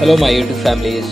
Hello my YouTube families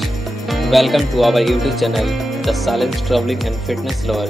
welcome to our YouTube channel the silence travelling and fitness lover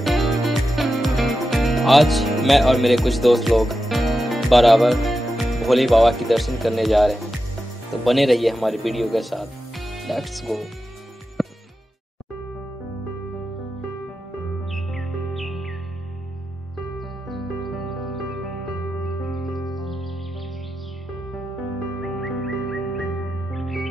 आज मैं और मेरे कुछ दोस्त लोग बराबर भोले बाबा के दर्शन करने जा रहे हैं। तो बने रहिए हमारे वीडियो के साथ। लेट्स गो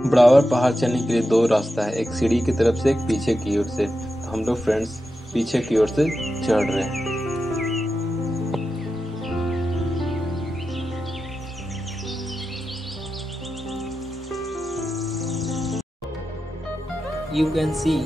बड़ावर पहाड़ चढ़ने के लिए दो रास्ता है, एक सीढ़ी की तरफ़ से, एक पीछे की ओर से। तो हम लोग फ्रेंड्स पीछे की ओर से चढ़ रहे हैं। यू कैन सी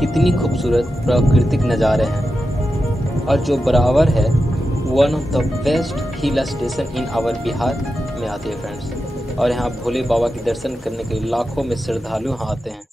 कितनी खूबसूरत प्राकृतिक नज़ारे हैं। और जो बराबर है one of the best hill station in our Bihar में आती है फ्रेंड्स और यहाँ भोले बाबा के दर्शन करने के लिए लाखों में श्रद्धालु यहाँ आते हैं।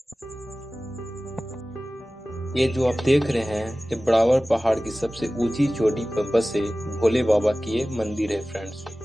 ये जो आप देख रहे हैं, ये बड़ावर पहाड़ की सबसे ऊँची चोटी पर बसे भोले बाबा की ये मंदिर है फ्रेंड्स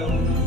Bye.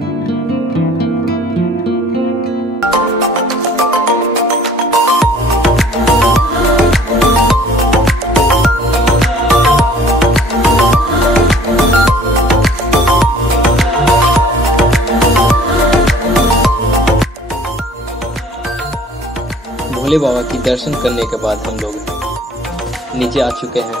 भोले बाबा की दर्शन करने के बाद हम लोग नीचे आ चुके हैं।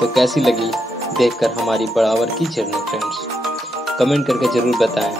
तो कैसी लगी देखकर हमारी बराबर की जर्नी फ्रेंड्स कमेंट करके ज़रूर बताएँ।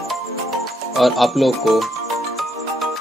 और आप लोग को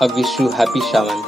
अब विश यू हैप्पी शावन